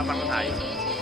น้ำมันก็ถ่ายชี้ชี้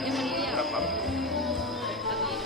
ให้มันเรียบครับครับ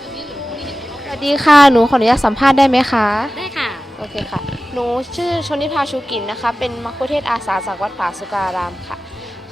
อันนี้หนูที่เห็นสวัสดีค่ะ หนูขออนุญาตสัมภาษณ์ได้ไหมคะ ได้ค่ะ โอเคค่ะ หนูชื่อชนิพาชูกินนะคะ เป็นมัคคุเทศก์อาสาจากวัดป่าสุการามค่ะ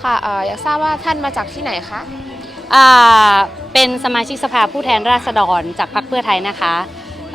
ค่ะเอ่ออยากทราบว่าท่านมาจากที่ไหนคะ อ่า เป็นสมาชิกสภาผู้แทนราษฎรจากพรรคเพื่อไทยนะคะ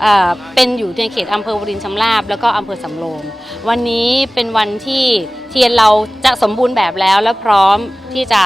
อ่าเป็นอยู่ในเขตอำเภอวรินชำราบ แล้วก็อำเภอสำโรง วันนี้เป็นวันที่เทียนเราจะสมบูรณ์แบบแล้วและพร้อมที่จะ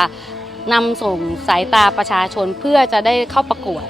นำส่งสายตาประชาชนเพื่อจะได้เข้าประกวด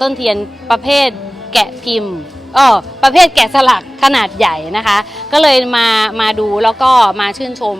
ต้นเทียนประเภทแกะพิมพ์เออประเภทแกะสลักขนาดใหญ่นะคะ ก็เลยมามาดูแล้วก็มาชื่นชม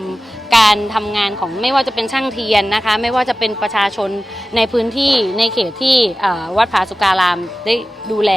การทำงานของไม่ว่าจะเป็นช่างเทียนนะคะ ไม่ว่าจะเป็นประชาชนในพื้นที่ในเขตที่วัดผาสุการามได้ดูแล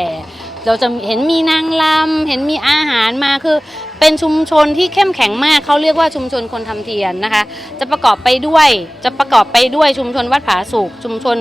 เราจะเห็นมีนางลำเห็นมีอาหารมาคือ เป็นชุมชนที่เข้มแข็งมากเขาเรียกว่าชุมชนคนทำเทียนนะคะ จะประกอบไปด้วยจะประกอบไปด้วยชุมชนวัดผาสุกชุมชน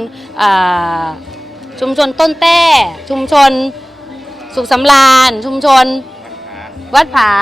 ชุมชนต้นแต้ ชุมชนสุขสำราญชุมชนวัดผา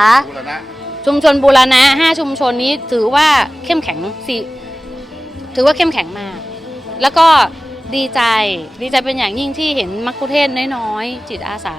ชุมชนบูรณะห้าชุมชนนี้ถือว่าเข้มแข็งสิถือว่าเข้มแข็งมาก แล้วก็ ดีใจ ดีใจเป็นอย่างยิ่งที่เห็นมักคุเทศก์น้อยๆ จิตอาสา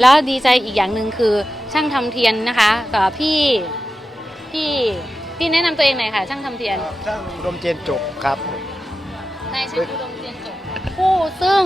แล้วดีใจอีกอย่างหนึ่งคือช่างทำเทียนนะคะกับพี่พี่พี่แนะนำตัวเองหน่อยค่ะ ช่างทำเทียนช่างอุดมเจนจบครับนายช่างอุดมเทียนจบผู้ซึ่ง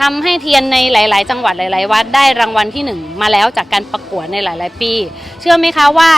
ทำให้เทียนในหลาย ๆ จังหวัดหลาย ๆ วัดได้รางวัลที่หนึ่งมาแล้วจากการประกวดในหลาย ๆ ปี เชื่อไหมคะว่า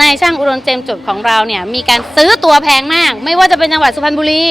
นายช่างอุดมเจมส์จดของเราเนี่ยมีการซื้อตัวแพงมาก ไม่ว่าจะเป็นจังหวัดสุพรรณบุรี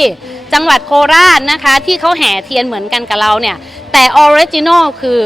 จังหวัดโคราชนะคะ ที่เขาแห่เทียนเหมือนกันกับเราเนี่ย แต่ออริจินอลคือ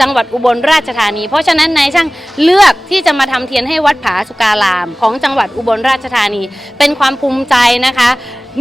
จังหวัดอุบลราชธานี เพราะฉะนั้นนายช่างเลือกที่จะมาทำเทียนให้วัดผาสุการาม ของจังหวัดอุบลราชธานี เป็นความภูมิใจนะคะ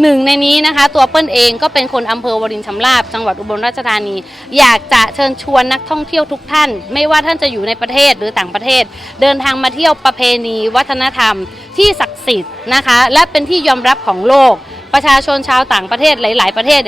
หนึ่งในนี้นะคะตัวเปิ้ลเองก็เป็นคนอำเภอวรินชำราบ จังหวัดอุบลราชธานี อยากจะเชิญชวนนักท่องเที่ยวทุกท่าน ไม่ว่าท่านจะอยู่ในประเทศหรือต่างประเทศ เดินทางมาเที่ยวประเพณี วัฒนธรรมที่ศักดิ์สิทธิ์นะคะ และเป็นที่ยอมรับของโลก ประชาชนชาวต่างประเทศหลาย ๆ ประเทศ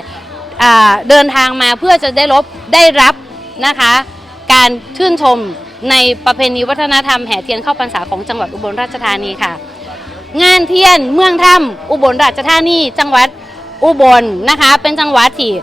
เดินทางมาเพื่อจะได้รบได้รับนะคะการชื่นชมในประเพณีวัฒนธรรมแห่เทียนเข้าพรรษาของจังหวัดอุบลราชธานีค่ะ งานเทียนเมืองถ้ำอุบลราชธานีจังหวัดอุบลนะคะ เป็นจังหวัดที่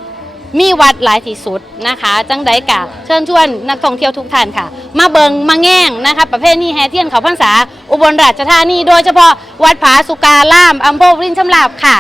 มีวัดหลายที่สุดนะคะ จังใดกะเชิญชวนนักท่องเที่ยวทุกท่านค่ะ มาเบิงมาแง่งนะคะประเภทนี้แห่เทียนเขาพรรษา อุบลราชธานี โดยเฉพาะวัดผาสุการามอำเภอรินชำลาบค่ะ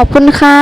ขอบคุณค่ะ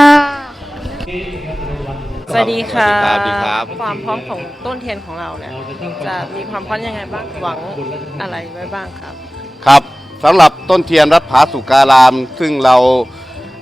สวัสดีค่ะ สวัสดีครับความพร้อมของต้นเทียนของเราเนี่ยจะมีความพร้อมยังไงบ้างหวังอะไรไว้บ้างครับ ครับสำหรับต้นเทียนรัฐผาสุการาม ซึ่งเรา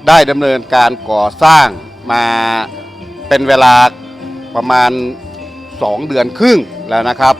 ได้ดำเนินการก่อสร้างมาเป็นเวลาประมาณ 2 เดือนครึ่งแล้วนะครับ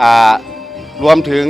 อ่ารวมถึง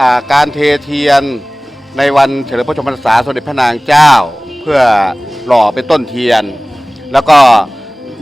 อ่าการเทเทียนในวันเฉลิมพระชนมพรรษาสมเด็จพระนางเจ้าเพื่อหล่อเป็นต้นเทียน แล้วก็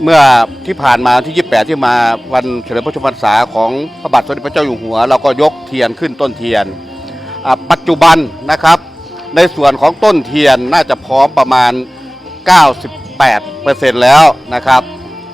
เมื่อที่ผ่านมาที่ 28 ที่มาวันเฉลิมพระชนมพรรษาของพระบาทสมเด็จพระเจ้าอยู่หัว เราก็ยกเทียนขึ้นต้นเทียน ปัจจุบันนะครับในส่วนของต้นเทียนน่าจะพร้อมประมาณ 98%แล้วนะครับ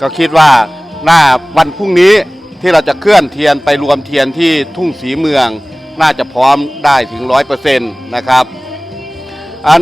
ก็คิดว่าหน้าวันพรุ่งนี้ที่เราจะเคลื่อนเทียนไปรวมเทียนที่ทุ่งสีเมือง น่าจะพร้อมได้ถึง 100%นะครับ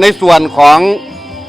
ในส่วนของ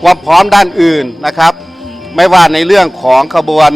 ความพร้อมด้านอื่นนะครับ ไม่ว่าในเรื่องของขบวน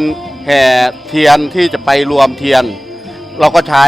แห่เทียนที่จะไปรวมเทียน เราก็ใช้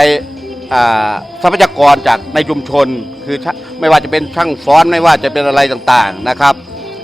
ทรัพยากรจากในชุมชน คือไม่ว่าจะเป็นช่างฟ้อนไม่ว่าจะเป็นอะไรต่างๆนะครับ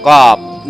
ก็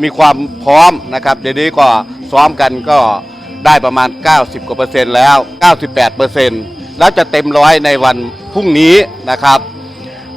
มีความพร้อมนะครับเดี๋ยวนี้ก็ซ้อมกันก็ได้ประมาณ 90กว่าเปอร์เซ็นต์แล้ว 98เปอร์เซ็นต์แล้วจะเต็มร้อยในวันพรุ่งนี้นะครับ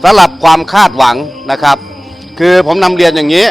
สำหรับความคาดหวังนะครับ คือผมนำเรียนอย่างนี้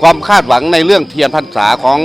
ความคาดหวังในเรื่องเทียนพรรษาของ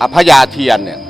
อพญาเทียนเนี่ย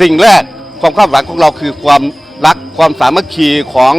สิ่งแรกความคาดหวังของเราคือความรักความสามัคคีของ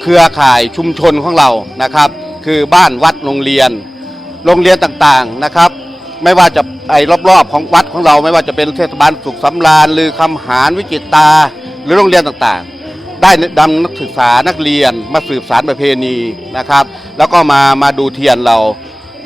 เครือข่ายชุมชนของเรานะครับ คือบ้านวัดโรงเรียน โรงเรียนต่างๆนะครับ ไม่ว่าจะไอ้รอบๆของวัดของเรา ไม่ว่าจะเป็นเทศบาลสุขสำราญหรือคำหารวิจิตราหรือโรงเรียนต่างๆ ได้นำนักศึกษานักเรียนมาสืบสารประเพณีนะครับ แล้วก็มามาดูเทียนเรา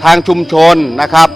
ทางชุมชนนะครับ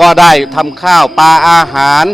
ก็ได้ทำข้าวปลาอาหาร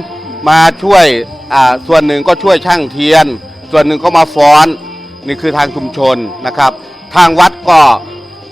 มาช่วยอ่าส่วนหนึ่งก็ช่วยช่างเทียน ส่วนหนึ่งก็มาฟ้อนนี่คือทางชุมชนนะครับ ทางวัดก็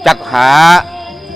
จัดหา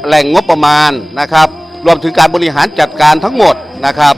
แหล่งงบประมาณนะครับ รวมถึงการบริหารจัดการทั้งหมดนะครับ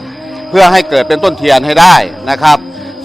เพื่อให้เกิดเป็นต้นเทียนให้ได้นะครับ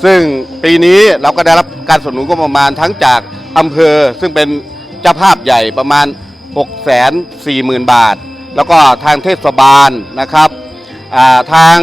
ซึ่งปีนี้เราก็ได้รับการสนับสนุนงบประมาณทั้งจากอำเภอ ซึ่งเป็นเจ้าภาพใหญ่ประมาณ 6 4 0 0 0 0 บาท แล้วก็ทางเทศบาลนะครับาทาง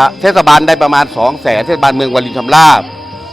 าเทศบาลได้ประมาณ2 0 0แสนเทศบาลเมืองวารินชำราบ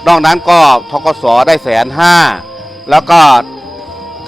นอกนั้นก็ทกสได้แสนห้าแล้วก็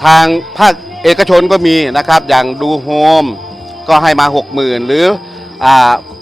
ทางภาคเอกชนก็มีนะครับอย่างดูโฮมก็ให้มา 60,000 หรืออ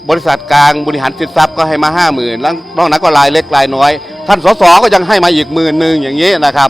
บริษัทกลางบริหารสินทรัพย์ก็ให้มา 50,000แล้วนอกนั้นก็รายเล็กรายน้อย ท่านสสก็ยังให้มาอีกหมื่นหนึ่งอย่างนี้นะครับ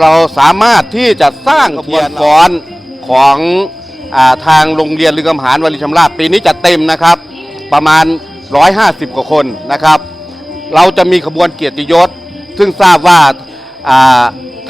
เราสามารถที่จะสร้างขบวนฟ้อนของ ทางโรงเรียนลือกำหารวลิชำราบปีนี้จะเต็มนะครับ ประมาณ 150 กว่าคนนะครับ เราจะมีขบวนเกียรติยศ ซึ่งทราบว่า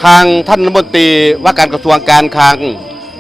ทางท่านรัฐมนตรีว่าการกระทรวงการคลัง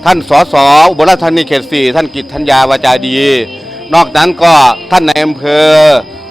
ท่านสสอุบลราชธานีเขตสี่ท่านกิตทัญญาวาจาดี นอกนั้นก็ท่านในอำเภอ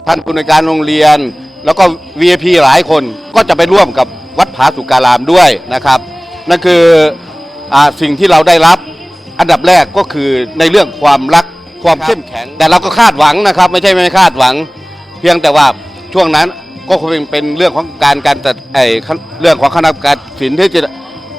ท่านผู้ในการโรงเรียน แล้วก็ VIP หลายคนก็จะไปร่วมกับวัดผาสุการามด้วยนะครับ นั่นคืออสิ่งที่เราได้รับ อันดับแรกก็คือในเรื่องความรักความเข้มแข็ง แต่เราก็คาดหวังนะครับ ไม่ใช่ไม่คาดหวัง เพียงแต่ว่าช่วงนั้นก็คงเป็นเรื่องของการการตัดไอ้เรื่องของคณะกรรมการตัดสินที่จะ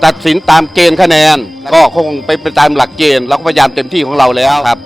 ตัดสินตามเกณฑ์คะแนน ก็คงไปไปตามหลักเกณฑ์เราก็พยายามเต็มที่ของเราแล้วครับ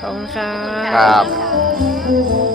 ขอบคุณค่ะ ครับ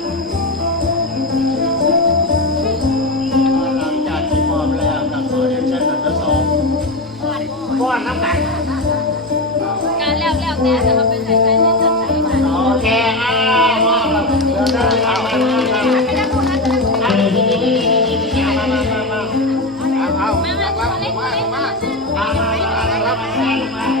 Wow.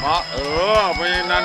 เพราะเออเพราะฉะนั้น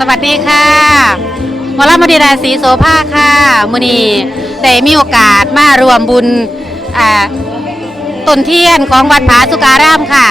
สวัสดีค่ะหมอลำมดีดาศีโสภาค่ะมือนีได้มีโอกาสมารวมบุญต้นเทียนของวัดผาสุการามค่ะ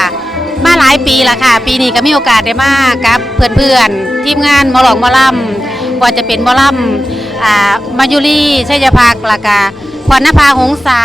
มาหลายปีละค่ะ ปีนี้ก็มีโอกาสได้มากับเพื่อนๆทีมงานมอหลองมอลำว่าจะเป็นมอลำอ่ามายุรีชัยภักละกาพรณภาหงษา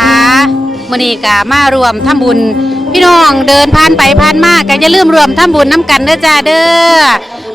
มือนีก็มารวมทำบุญ พี่น้องเดินผ่านไปผ่านมาก็อย่าลืมรวมทำบุญน้ำกันเด้อจ้าเด้อ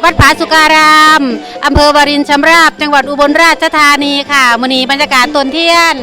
วัดผาสุการามอำเภอวารินชำราบ จังหวัดอุบลราชธานีค่ะมณีบรรยากาศต้นเทียน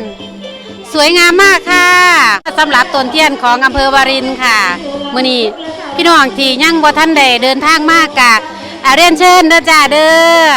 สวยงามมากค่ะสำหรับต้นเทียนของอำเภอวารินค่ะมณีพี่น้องที่ยังบ่ทันได้เดินทางมากกะอาเรียนเชิญเด้อจ้าเด้อ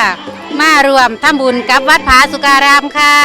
มารวมทำบุญกับวัดผาสุการามค่ะ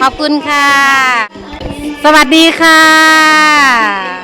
ขอบคุณค่ะ สวัสดีค่ะ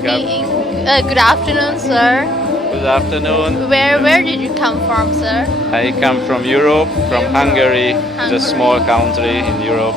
Evening. Uh, good afternoon, sir. Good afternoon. Where where did you come from, sir? I come from Europe, from Hungary, it's a small country in Europe.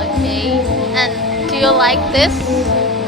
Okay. And do you like this?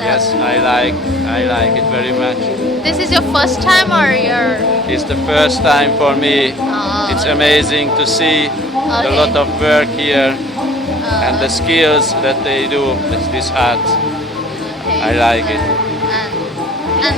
Yes, I like I like it very much. This is your first time or your? It's the first time for me. Uh, It's amazing to see a lot of work here uh, and the skills that they do, this, this art. okay. I like it. And,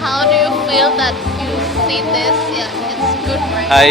how do you feel that you see this? Yeah, it's good, right? I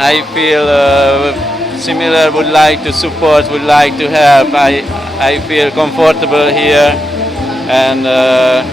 I feel uh, similar. Would like to support. Would like to help. I I feel comfortable here, and uh,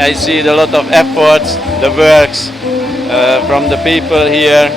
I see a lot of efforts, the works uh, from the people here.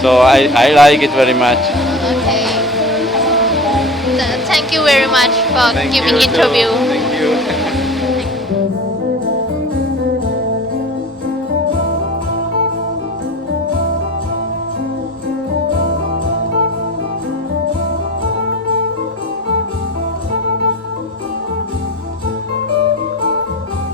So I, I like it very much. Okay. Th- Thank you very much for Thank giving you too. interview. Thank you.